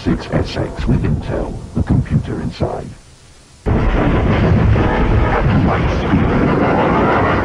6SX with Intel, the computer inside.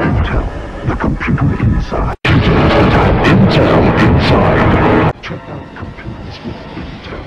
Intel, the computer inside. Intel inside. Check out computers with Intel,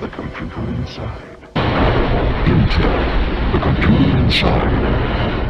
the computer inside. Intel, the computer inside.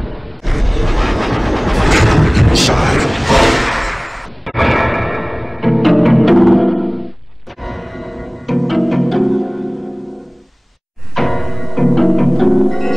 컴퓨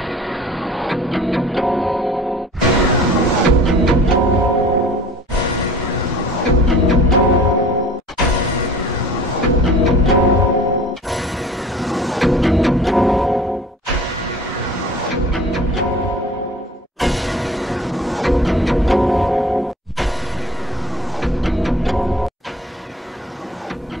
you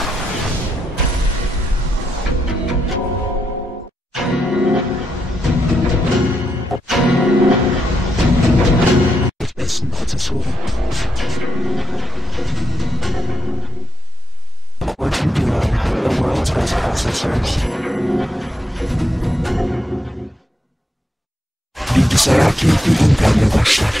Merak etmeyin pembe başlar.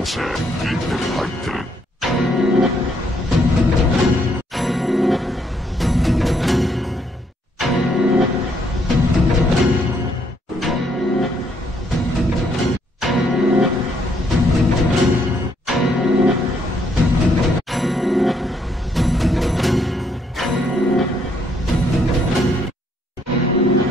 Você é um líder hater.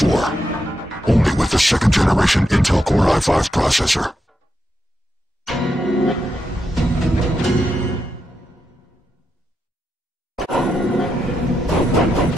Before. Only with the second generation Intel Core i5 processor.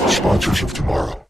Sponsors of tomorrow.